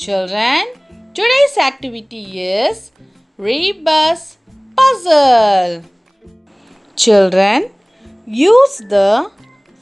Children, today's activity is Rebus Puzzle. Children, use the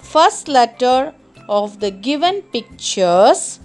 first letter of the given pictures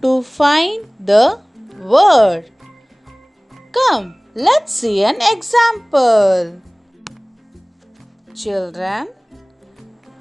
to find the word. Come, let's see an example. Children,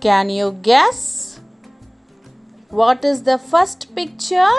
can you guess what is the first picture?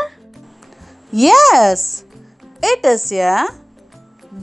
Yes, it is a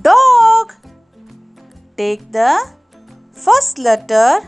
dog. Take the first letter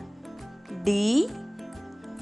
D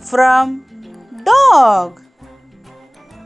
from dog.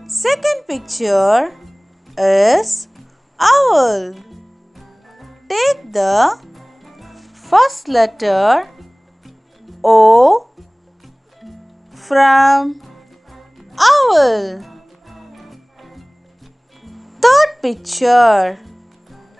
Second picture is owl. Take the first letter O from owl. Picture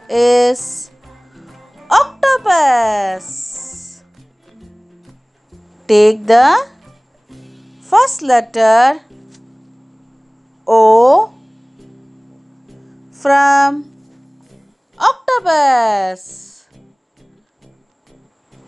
is octopus. Take the first letter O from octopus.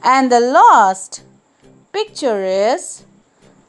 And the last picture is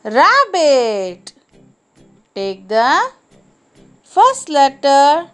rabbit. Take the first letter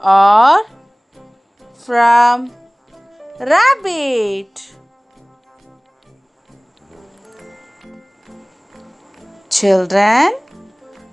R from rabbit. Children,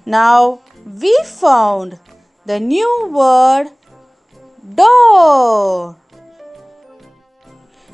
now we found the new word door.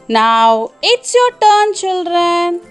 Now it's your turn, children.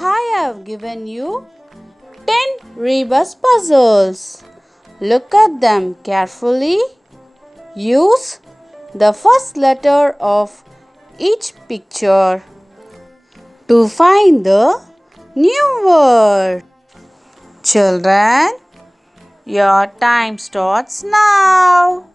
I have given you 10 rebus puzzles. Look at them carefully. Use the first letter of each picture to find the new word. Children, your time starts now.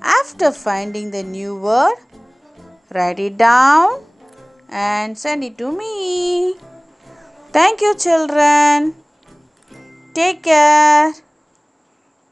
After finding the new word, write it down and send it to me. Thank you, children. Take care.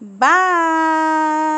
Bye.